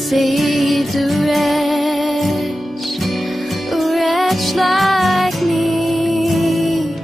saves a wretch, a wretch like me.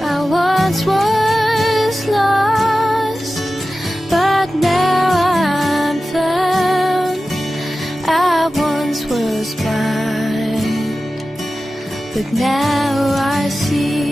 I once was lost, but now I'm found. I once was blind, but now I see.